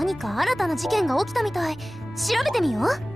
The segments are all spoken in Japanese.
何か新たな事件が起きたみたい。調べてみよう。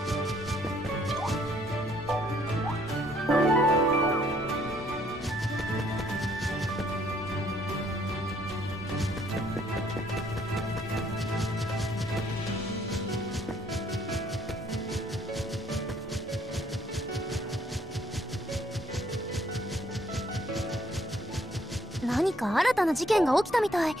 か新たな事件が起きたみたい。調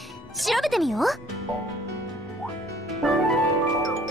べてみよう。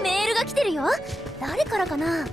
メールが来てるよ。誰からかな。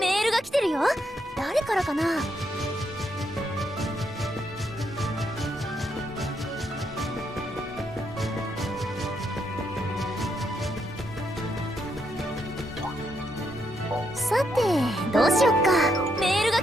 メールが来てるよ。誰からかな。さてどうしよっか。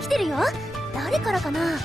来てるよ。誰からかな？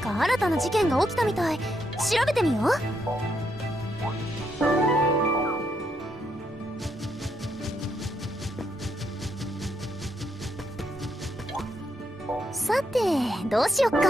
か新たな事件が起きたみたい。調べてみよう。さてどうしよっか。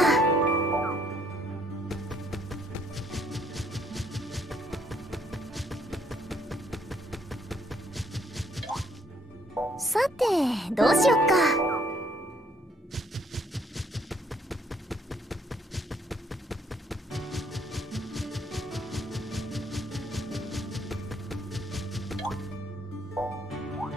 さてどうしよっか。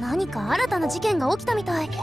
何か新たな事件が起きたみたい。調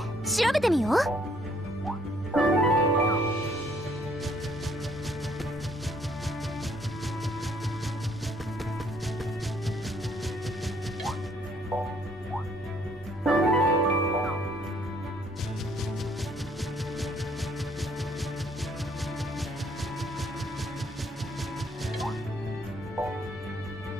べてみよう。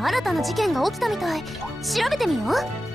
か新たな事件が起きたみたい。調べてみよう。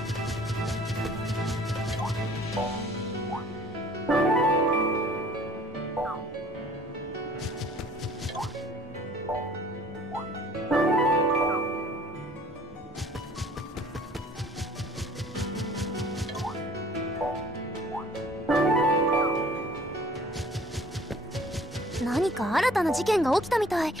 か新たな事件が起きたみたい。調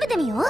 べてみよう。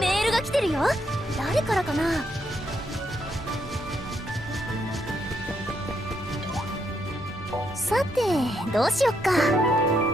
メールが来てるよ。誰からかな。さてどうしよっか。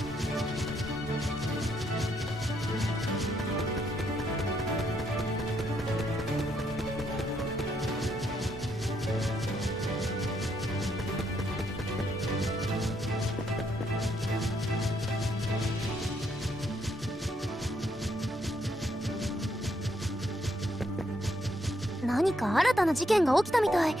何か新たな事件が起きたみたい。調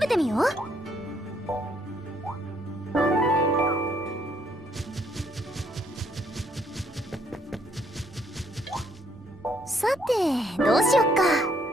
べてみよう。さてどうしよっか。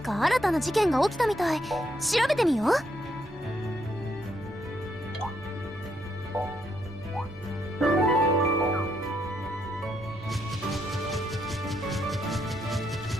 何か新たな事件が起きたみたい。調べてみよう。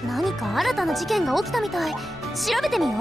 何か新たな事件が起きたみたい。調べてみよう。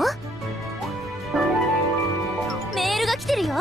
メールが来てるよ。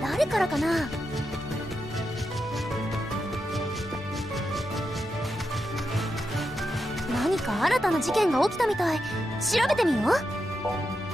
誰からかな。か新たな事件が起きたみたい。調べてみよう。